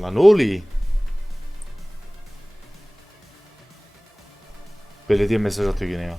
Lan ne oluyor? Belediye mesaj atıyor yine ya.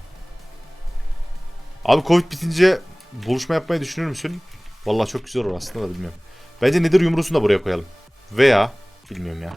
Abi Covid bitince buluşma yapmayı düşünür müsün? Vallahi çok güzel olur aslında da bilmiyorum. Bence nedir yumruğunu da buraya koyalım. Veya bilmiyorum ya.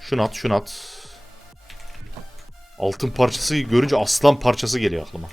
Şunu at, şunu at. Altın parçası görünce aslan parçası geliyor aklıma.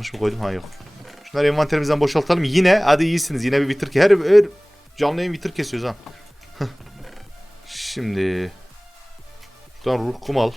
Yanlış mı koydum? Ha yok. Şunları envanterimizden boşaltalım. Yine hadi iyisiniz. Yine bir bitir her, her canlı yayın bitir kesiyoruz ha. Şimdi Şuradan ruh kum al.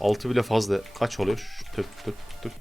6 bile fazla. Kaç oluyor? Tık tık tık.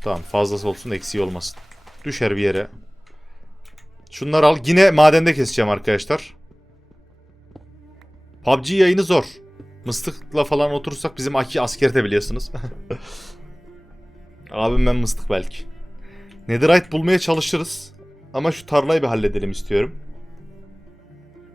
Tamam fazlası olsun eksiği olmasın. Düşer bir yere. Şunları al. Yine madende keseceğim arkadaşlar. PUBG yayını zor. Mıstıkla falan oturursak bizim Aki asker de biliyorsunuz. Abim ben mıstık belki. Netherite bulmaya çalışırız. Ama şu tarlayı bir halledelim istiyorum.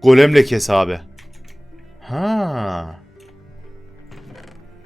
Golemle kes abi. Ha.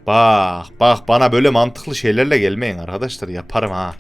Bak bak bana böyle mantıklı şeylerle gelmeyin arkadaşlar yaparım ha.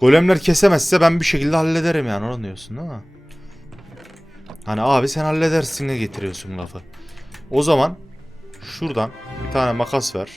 Golemler kesemezse ben bir şekilde hallederim yani onu diyorsun değil mi? Hani abi sen halledersin ne getiriyorsun lafı. O zaman şuradan bir tane makas ver.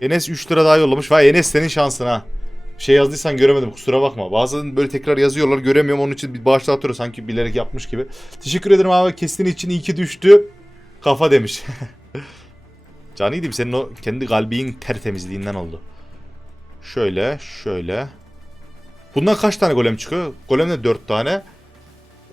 Enes 3 lira daha yollamış. Vay Enes senin şansın ha. Şey yazdıysan göremedim kusura bakma. Bazen böyle tekrar yazıyorlar göremiyorum onun için bir bağışla atıyor sanki bilerek yapmış gibi. Teşekkür ederim abi kestiğin için iyi ki düştü. Kafa demiş. Canıydım senin o kendi kalbin tertemizliğinden oldu. Şöyle şöyle. Bundan kaç tane golem çıkıyor? Golemde 4 tane.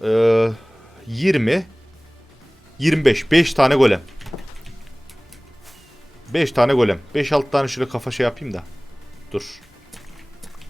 Ee, 20. 25. 5 tane golem. 5 tane golem. 5-6 tane şöyle kafa şey yapayım da. Dur.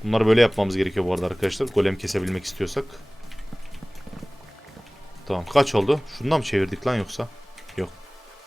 Bunları böyle yapmamız gerekiyor bu arada arkadaşlar. Golem kesebilmek istiyorsak. Tamam kaç oldu? Şundan mı çevirdik lan yoksa? Yok.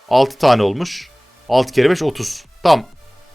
6 tane olmuş. 6 kere 5 30. Tamam.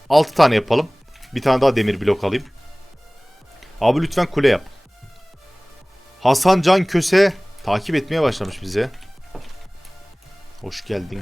6 tane yapalım. Bir tane daha demir blok alayım. Abi lütfen kule yap. Hasan Can Köse takip etmeye başlamış bize. Hoş geldin.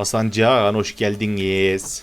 Hasan Can hoş geldin yes.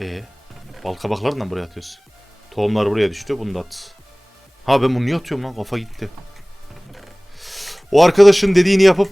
Ee, bal kabaklarından buraya atıyoruz. Tohumlar buraya düştü. Bunu da at. Ha ben bunu niye atıyorum lan? Kafa gitti. O arkadaşın dediğini yapıp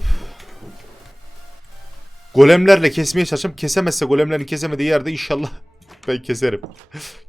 golemlerle kesmeye çalışacağım. Kesemezse golemlerin kesemediği yerde inşallah ben keserim.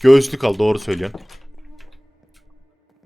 Göğüslük al doğru söylüyorsun.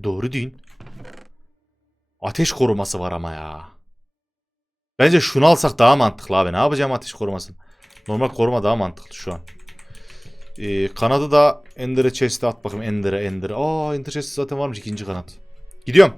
Doğru değil. Ateş koruması var ama ya. Bence şunu alsak daha mantıklı abi. Ne yapacağım ateş korumasını? Normal koruma daha mantıklı şu an. Ee, kanadı da Ender'e chest'e at bakayım. Ender'e Ender'e. Aa Ender chest'e zaten varmış ikinci kanat. Gidiyorum.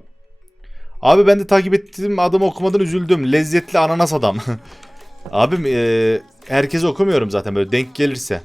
Abi ben de takip ettiğim adımı okumadan üzüldüm. Lezzetli ananas adam. Abim ee, herkese okumuyorum zaten böyle denk gelirse.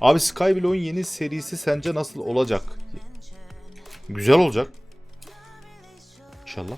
Abi Skyblock'un yeni serisi sence nasıl olacak? Güzel olacak. İnşallah.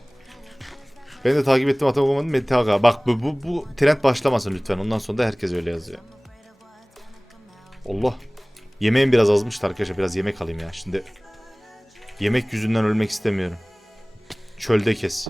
Ben de takip ettim atam okumadım. Mete Aga. Bak bu, bu, bu trend başlamasın lütfen. Ondan sonra da herkes öyle yazıyor. Allah. Yemeğim biraz azmıştı arkadaşlar. Biraz yemek alayım ya. Şimdi yemek yüzünden ölmek istemiyorum. Çölde kes.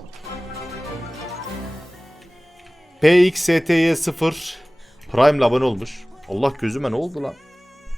PXSTY0 Prime'le abone olmuş. Allah gözüme ne oldu lan?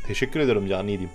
Teşekkür ederim canı diyeyim.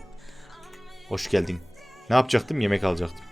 Hoş geldin. Ne yapacaktım? Yemek alacaktım.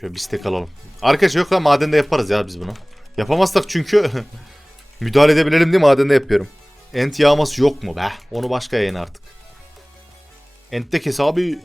Şöyle bir stek alalım. Arkadaşlar yok lan madende yaparız ya biz bunu. Yapamazsak çünkü müdahale edebilelim diye madende yapıyorum. Ent yağması yok mu be? Onu başka yayın artık. Ent'te kes abi.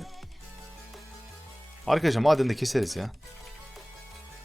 Arkadaşlar madende keseriz ya.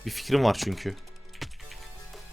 Bir fikrim var çünkü.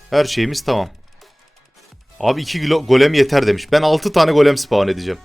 Her şeyimiz tamam. Abi 2 kilo golem yeter demiş. Ben 6 tane golem spawn edeceğim.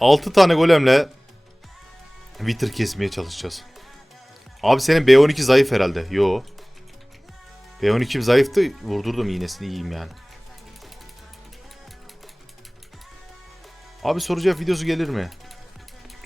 6 tane golemle Wither kesmeye çalışacağız. Abi senin B12 zayıf herhalde. Yo. B12'm zayıftı. Vurdurdum iğnesini iyiyim yani. Abi soru cevap videosu gelir mi?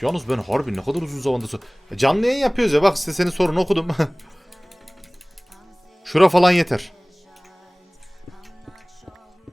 Yalnız ben harbi ne kadar uzun zamandır sor- E, Canlı yayın yapıyoruz ya bak size senin sorunu okudum. Şura falan yeter.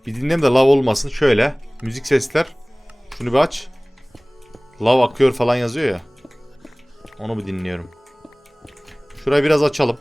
Bir dinleyeyim de lav olmasın. Şöyle. Müzik sesler. Şunu bir aç. Lav akıyor falan yazıyor ya. Onu bir dinliyorum. Şurayı biraz açalım.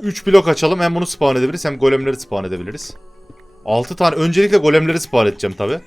3 blok açalım. Hem bunu spawn edebiliriz hem golemleri spawn edebiliriz. 6 tane. Öncelikle golemleri spawn edeceğim tabi.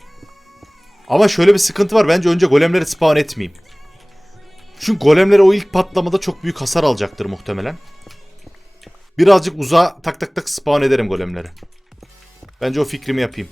Ama şöyle bir sıkıntı var. Bence önce golemleri spawn etmeyeyim. Çünkü golemleri o ilk patlamada çok büyük hasar alacaktır muhtemelen. Birazcık uzağa tak tak tak spawn ederim golemleri. Bence o fikrimi yapayım.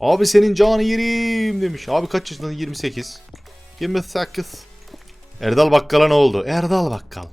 Abi senin canı yerim demiş. Abi kaç yaşındasın? 28. 28. Erdal Bakkal'a ne oldu? Erdal Bakkal.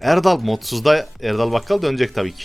Erdal modsuzda Erdal Bakkal dönecek tabii ki.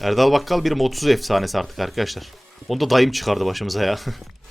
Erdal Bakkal bir modsuz efsanesi artık arkadaşlar. Onu da dayım çıkardı başımıza ya.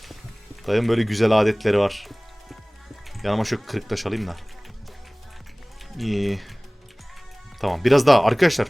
dayım böyle güzel adetleri var. Yanıma şu kırık taş alayım da. İyi. Tamam biraz daha arkadaşlar.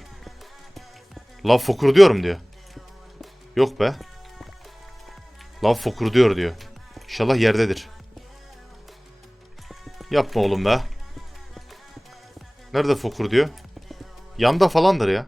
Lav fokur diyorum diyor. Yok be. Lav fokur diyor diyor. İnşallah yerdedir. Yapma oğlum be. Nerede fokur diyor? Yanda falandır ya.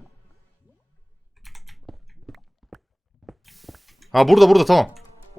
Ha burada burada tamam.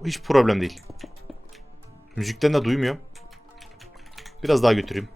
Hiç problem değil. Müzikten de duymuyorum. Biraz daha götüreyim.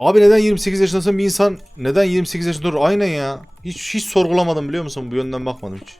Abi neden 28 yaşındasın bir insan neden 28 yaşında durur? Aynen ya. Hiç hiç sorgulamadım biliyor musun? Bu yönden bakmadım hiç.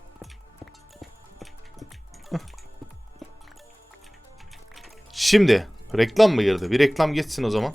Şimdi reklam mı girdi? Bir reklam geçsin o zaman.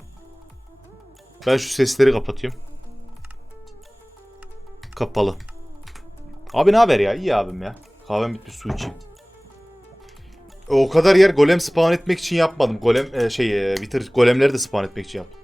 Ben şu sesleri kapatıyorum. Kapalı. Abi ne haber ya? İyi abim ya. Kahvem bitti su içeyim. O kadar yer golem spawn etmek için yapmadım. Golem e, şey e, Wither golemleri de spawn etmek için yaptım.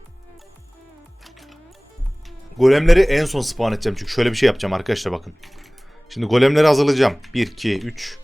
Golemleri en son spawn edeceğim çünkü şöyle bir şey yapacağım arkadaşlar bakın. Şimdi golemleri hazırlayacağım. 1 2 3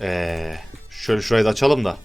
ee, şöyle şurayı da açalım da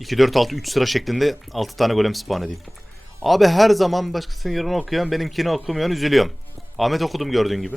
2 4 6 3 sıra şeklinde 6 tane golem spawn edeyim. Abi her zaman başkasının yerini okuyan benimkini okumuyorsun üzülüyorum. Ahmet okudum gördüğün gibi.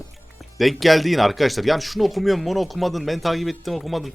Denk geldi yine arkadaşlar. Yani şunu okumuyorum bunu okumadın. Ben takip ettim okumadın.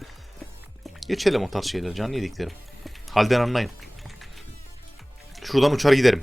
Geçelim o tarz şeyleri canlı yediklerim. Halden anlayın. Şuradan uçar giderim.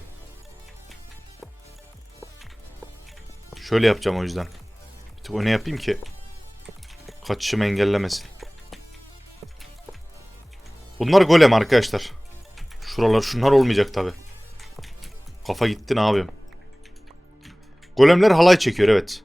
Şöyle yapacağım o yüzden. Bir tık öne yapayım ki kaçışımı engellemesin. Bunlar golem arkadaşlar. Şuralar şunlar olmayacak tabi. Kafa gitti ne yapayım. Golemler halay çekiyor evet.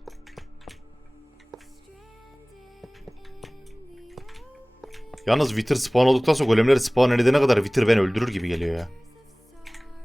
Yalnız Wither spawn olduktan sonra golemleri spawn edene kadar Wither beni öldürür gibi geliyor ya.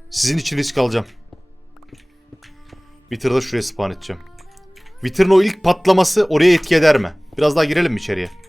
Sizin için risk alacağım. Wither'da şuraya spawn edeceğim. Wither'ın o ilk patlaması oraya etki eder mi? Biraz daha girelim mi içeriye?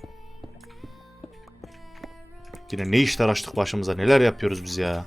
Yine ne işler açtık başımıza. Neler yapıyoruz biz ya.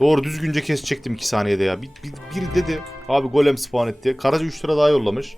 Doğru düzgünce kesecektim 2 saniyede ya. Bir, bir, biri dedi abi golem spawn et diye. Karaca 3 lira daha yollamış.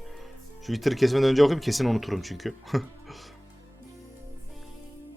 Şu Twitter'ı kesmeden önce bakayım kesin unuturum çünkü.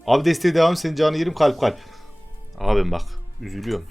abi desteği devam senin canı yerim kalp kalp. Abim bak üzülüyorum.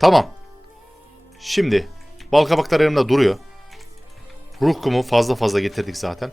Tamam. Şimdi bal kabaklar yanımda duruyor. Ruh kumu fazla fazla getirdik zaten.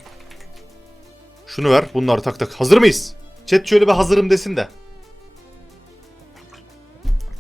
Şunu ver. Bunları tak tak. Hazır mıyız? Chat şöyle bir hazırım desin de.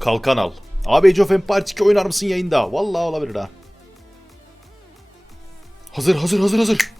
Kalkan al. Abi Age of Empires 2 oynar mısın yayında? Vallahi olabilir ha. Hazır hazır hazır hazır.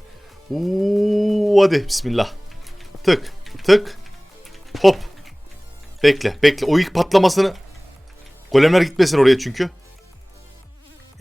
Oo, hadi bismillah. Tık tık. Hop. Bekle bekle. O ilk patlamasını. Golemler gitmesin oraya çünkü.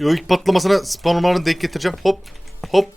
O ilk patlamasına spawnlarını denk getireceğim. Hop. Hop.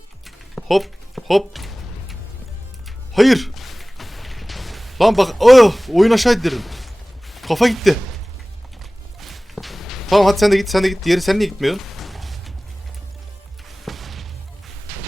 Hop. Hop. Hayır. Lan bak. Oh, oyun aşağı indirdim. Kafa gitti. Tamam hadi sen de git sen de git. Diğeri sen niye gitmiyorsun?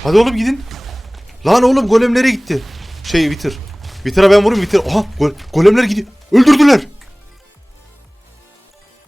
Hadi oğlum gidin. Lan oğlum golemlere gitti. Şey Wither. Wither'a ben vurayım Wither. Aha go golemler gidiyor. Öldürdüler.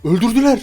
Öldürdüler.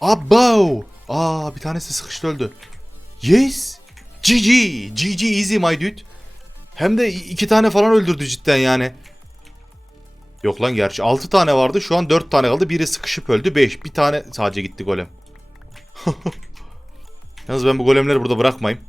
Abav. Aa bir tanesi sıkıştı öldü. Yes. GG. GG easy my dude. Hem de iki tane falan öldürdü cidden yani. Yok lan gerçi 6 tane vardı. Şu an 4 tane kaldı. Biri sıkışıp öldü. 5. Bir tane sadece gitti golem. Yalnız ben bu golemleri burada bırakmayayım.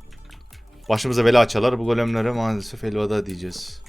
Başımıza bela açarlar. Bu golemlere maalesef elveda diyeceğiz.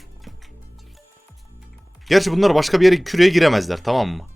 Gerçi bunlar başka bir yere küreye giremezler tamam mı?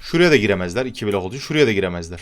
Şuraya da giremezler. 2 blok oldu. Şuraya da giremezler.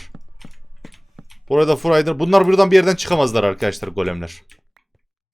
Burada Furaydır. Bunlar buradan bir yerden çıkamazlar arkadaşlar golemler.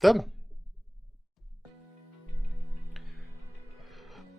Değil mi?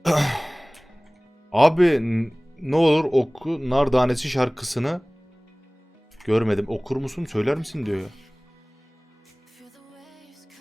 Abi ne olur oku nar tanesi şarkısını görmedim. Okur musun söyler misin diyor ya.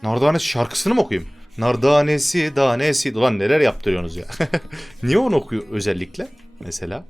Nar tanesi şarkısını mı okuyayım? Nar tanesi tanesi. Ulan neler yaptırıyorsunuz ya. Niye onu okuyor özellikle? Mesela.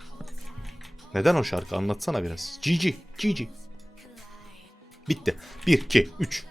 Neden o şarkı? Anlatsana biraz. Cici. Cici. Bitti. 1, 2, 3.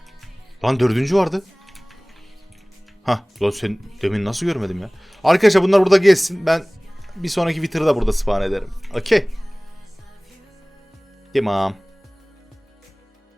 Lan dördüncü vardı. Ha, lan sen demin nasıl görmedim ya? Arkadaşlar bunlar burada gezsin. Ben bir sonraki Twitter'ı da burada spawn ederim. Okey. Tamam.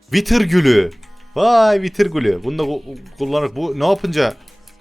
Twitter gülü. Vay Twitter gülü. Bunu da ku- kullanır. Bu ne yapınca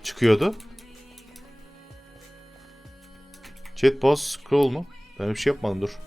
çıkıyordu? Chat boss scroll mu? Ben bir şey yapmadım dur.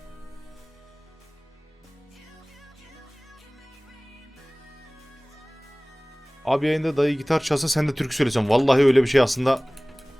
Abi yayında dayı gitar çalsa sen de türkü söylesen. Vallahi öyle bir şey aslında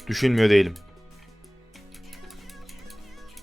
düşünmüyor değilim.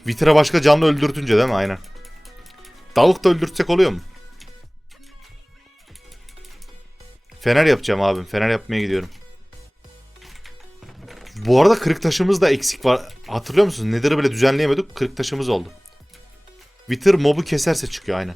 Vitra başka canlı öldürtünce değil mi? Aynen. Davuk da öldürtsek oluyor mu? Fener yapacağım abim. Fener yapmaya gidiyorum. Bu arada kırık taşımız da eksik var. Hatırlıyor musunuz? Nether'ı bile düzenleyemiyorduk. Kırık taşımız oldu. Wither mobu keserse çıkıyor aynen.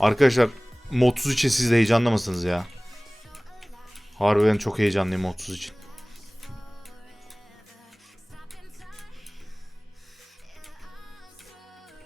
Arkadaşlar modsuz için siz de heyecanlı mısınız ya? Harbiden çok heyecanlıyım modsuz için.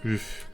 Üf.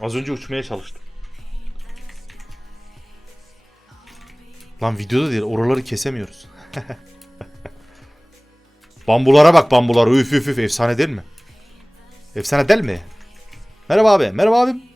Az önce uçmaya çalıştım. Lan videoda değil oraları kesemiyoruz. bambulara bak bambulara üf üf üf efsane değil mi? Efsane değil mi? Merhaba abi merhaba abim.